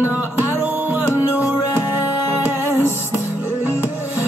No, I don't want no rest.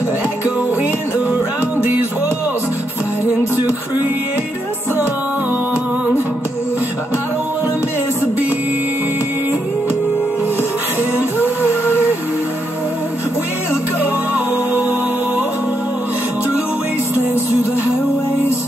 Echoing around these walls, fighting to create a song. I don't wanna miss a beat. And on we'll go through the wastelands, through the highways,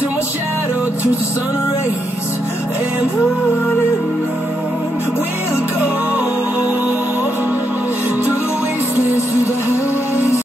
till my shadow turns to sun rays. And on